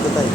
po tayo.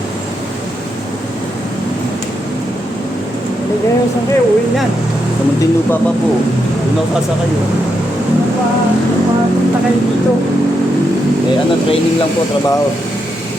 Hindi kayo sa kayo, uwi yan. Sa Muntinlupa pa po. Doon ako sasakay. oh. Napapunta kayo dito. Eh ano, training lang po, trabaho.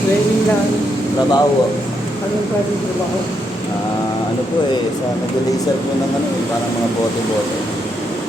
Training lang. Trabaho. oh. Anong pwede trabaho? Ah, ano po eh, sa nag-laser po ng ano, eh, parang mga bote-bote.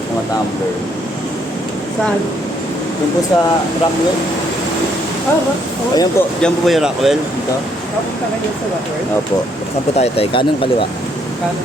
Mga tumbler. Saan? Doon po sa Rockwell. Ah, ba? Oh, Ayan po, dyan po po yung Rockwell. Dito. Kapunta kayo sa Rockwell? Opo. Saan po tayo tayo? Kanan kaliwa? Kano?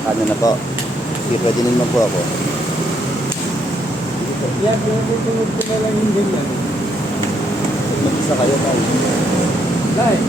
Kanan na po. Sige, pwede naman po ako. Yan, yung tutunod ko na lang yung ganyan. Mag-isa kayo tayo. Dahil,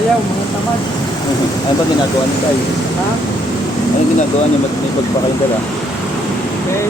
ayaw, mga tamad. ano ba ginagawa niyo tayo? Ha? Ano ginagawa niyo? May bag pa kayong dala? May,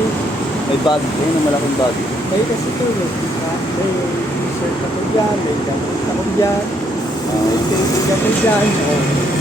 May bag. Ayun, ang malaking bag. may kasi tulog. May t-shirt ako dyan, may gamit ako dyan, may tubig ako dyan.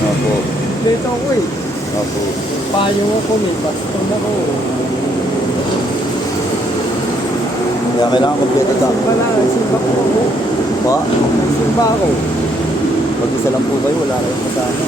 Opo. dito ako eh. Opo. Payong ako, may baston ako. Kaya kailangan kompleto ta. Wala, simba ko ako. Pa, Simba ako. mag-isa lang po kayo. Wala kayong kasama.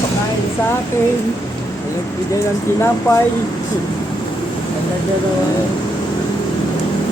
Pakain sa akin. Nagbigay ng tinapay. Nagdalawa.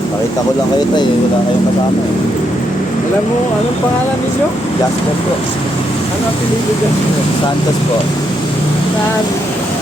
Pakita ko lang kayo tayo. Wala kayong kasama eh. Alam mo, anong pangalan ninyo? Jasper po. Ano ang pinili dyan? Santos po. Saan?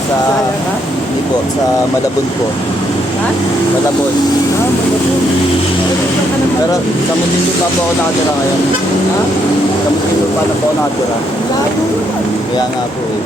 Sa, Saya ka? hindi po, sa Malabon po. Ha? Malabon. Ah, naman? Pero sa Muntinlupa po ako nakatira ngayon. Ha? Sa Muntinlupa na po ako nakatira. Lago. Kaya nga po eh.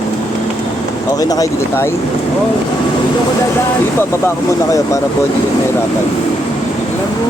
Okay na kayo dito tayo? Oh, dito ko dadaan. Sige pa, baba ko muna kayo para po hindi kayo mahirapan. Alam mo,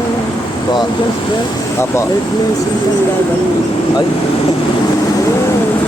Po. ang Jasper, Apo. may blessing kang gagawin. Ay,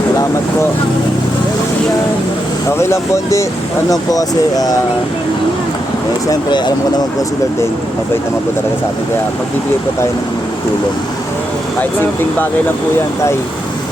salamat po. Okay lang po, hindi. Ano po kasi, ah, eh, siyempre, alam ko naman po si Lord eh, mabait naman po talaga sa atin. Kaya pagbibigay po tayo ng tulong. Kahit simpleng bagay lang po yan, tay.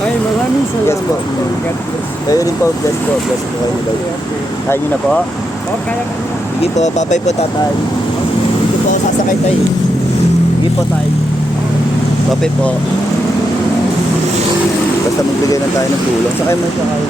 Ay, maraming salamat. Yes po. And God bless. Kayo rin po, bless po, bless po kayo. Okay, okay. Kaya nyo na po. Oh, kaya ka na. Sige po, papay po tatay. Sige po, sasakay tayo. Sige po tay. Papay po. Basta magbigay na tayo ng tulong. Sakay mo siya kayo.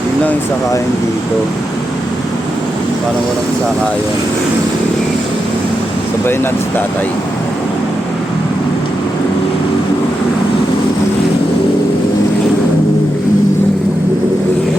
Yun lang yung sakayan dito. Parang walang sakayan. Sabayin natin si tatay.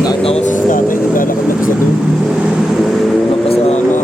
Nakatawa si tatay, naglalakad na sa doon. Walang kasama.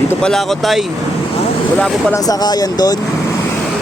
Dito pala ako, tay. Wala po palang sakayan doon.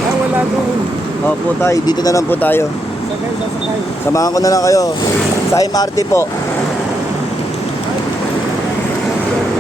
Ah, wala doon. Opo, tay. Dito na lang po tayo. Sakay, sasakay. Samahan ko na lang kayo. Sa MRT po.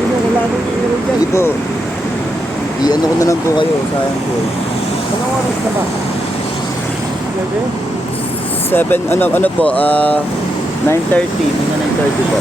Ano, wala doon yung dyan. Sige po. I-ano ko na lang po kayo. Sayang po. Anong oras ka ba? Gabi? 7, ano, ano po, ah, 9.30. Mga 9.30 po.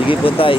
Sige po, tay.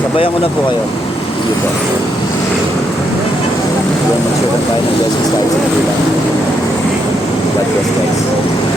Sabayan ko na po kayo. Sige po. Yan, mag-share tayo ng sa kanila. God bless guys.